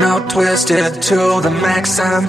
Now twisted to the max. I'm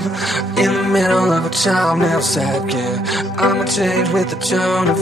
in the middle of a child now sad kid I'ma change with the tone of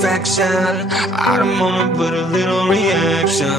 don't wanna put a little reaction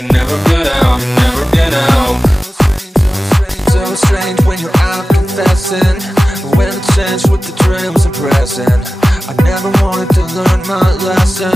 You never get out, you never get out. So strange when you're out confessing. When the change with the dreams and present I never wanted to learn my lesson.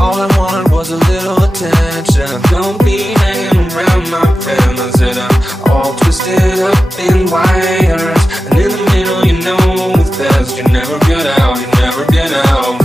All I wanted was a little attention. Don't be hanging around my friend I said I'm all twisted up in wires. And in the middle you know it's best. You never get out, you never get out.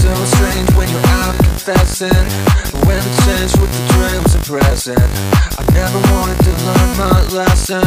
So strange when you're out confessing When the change with the dreams and present. I never wanted to learn my lesson.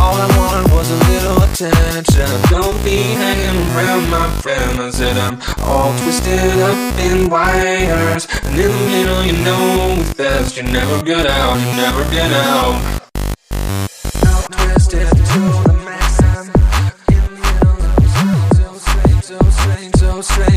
All I wanted was a little attention. Don't be hanging around my friend. I said I'm all twisted up in wires. And in the middle you know it's best. You never get out, you never get out. Twisted to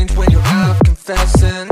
so When you're out confessing.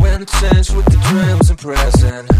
When the change with the dreams and present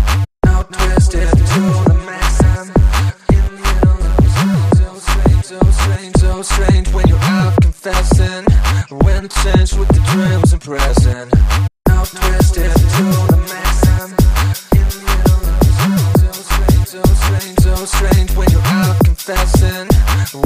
Now twisted to the max in the middle So strange, oh, strange, so strange When you're out confessing. When the change with the dreams and present Now twisted to the max I'm in the middle So strange, so strange, so strange When you're out confessing.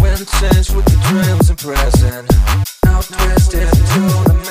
When the change with the dreams and present Now twisted to the max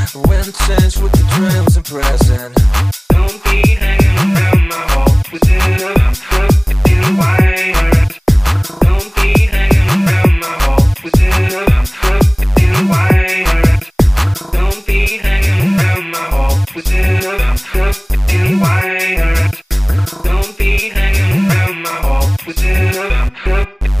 When change with the dreams and present. Don't be hanging around my heart.